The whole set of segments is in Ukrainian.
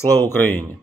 Слава Україні!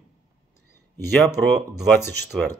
Я про 24.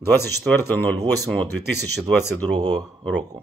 24.08.2022 року.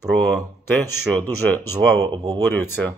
Про те, що дуже жваво обговорюється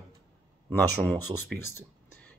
в нашому суспільстві.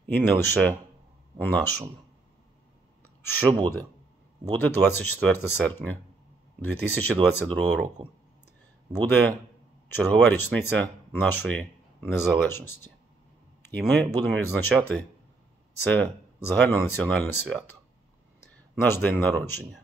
І не лише у нашому. Що буде? Буде 24 серпня 2022 року. Буде чергова річниця нашої незалежності. І ми будемо відзначати це загальнонаціональне свято, наш день народження,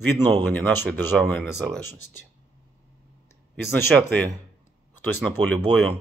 відновлення нашої державної незалежності. Відзначати хтось на полі бою,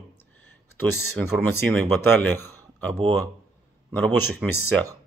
хтось в інформаційних баталіях або на робочих місцях,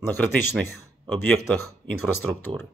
на критичних об'єктах інфраструктури,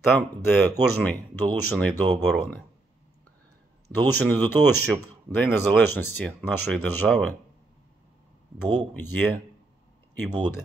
там, де кожний долучений до оборони. Долучений до того, щоб День Незалежності нашої держави був, є і буде.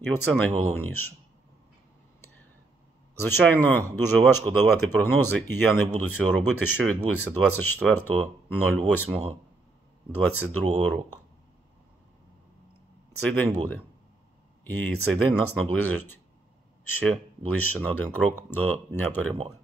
І оце найголовніше. Звичайно, дуже важко давати прогнози, і я не буду цього робити, що відбудеться 24.08.22 року. Цей день буде. І цей день нас наближить ще ближче на один крок до Дня перемоги.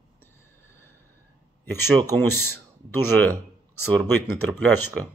Якщо комусь дуже свербить нетерплячка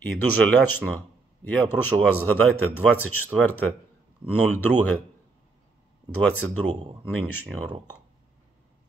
і дуже лячно, я прошу вас, згадайте 24.02.22 нинішнього року.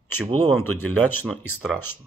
Чи було вам тоді лячно і страшно?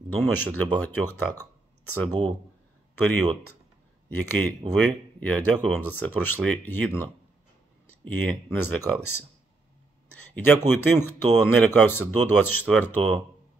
Думаю, що для багатьох так. Це був період, який ви, я дякую вам за це, пройшли гідно і не злякалися. І дякую тим, хто не лякався до 24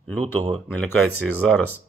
лютого, не лякається і зараз,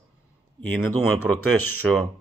і не думає про те, що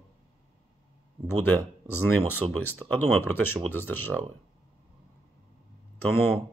буде з ним особисто, а думає про те, що буде з державою. Тому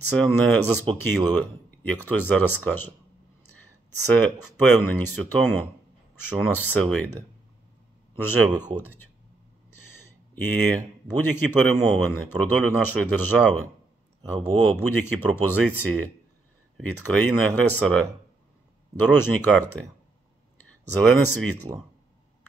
це не заспокійливе, як хтось зараз скаже. Це впевненість у тому, що у нас все вийде. Вже виходить. І будь-які перемовини про долю нашої держави або будь-які пропозиції від країни-агресора дорожні карти, зелене світло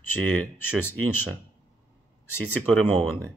чи щось інше, всі ці перемовини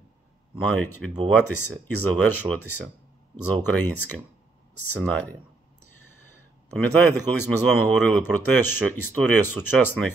мають відбуватися і завершуватися за українським сценарієм. Пам'ятаєте, колись ми з вами говорили про те, що історія сучасних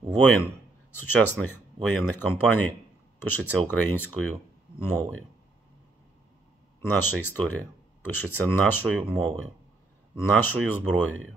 воєн, сучасних воєнних кампаній пишеться українською мовою. Наша історія пишеться нашою мовою, нашою зброєю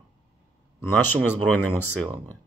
нашими Збройними силами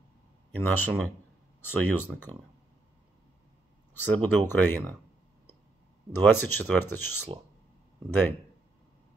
і нашими союзниками. Все буде Україна. 24 число. День,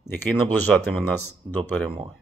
який наближатиме нас до перемоги.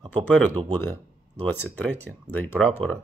А попереду буде 23 День прапора,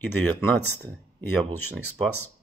і 19 і Яблучний Спас,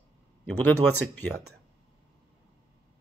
і буде 25.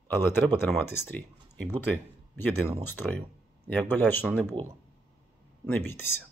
Але треба тримати стрій і бути в єдиному строю. Як би лячно не було. Не бійтеся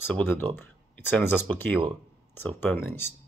все буде добре. І це не заспокійливо, це впевненість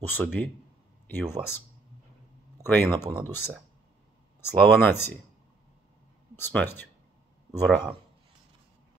у собі і у вас. Україна понад усе. Слава нації, смерть ворогам!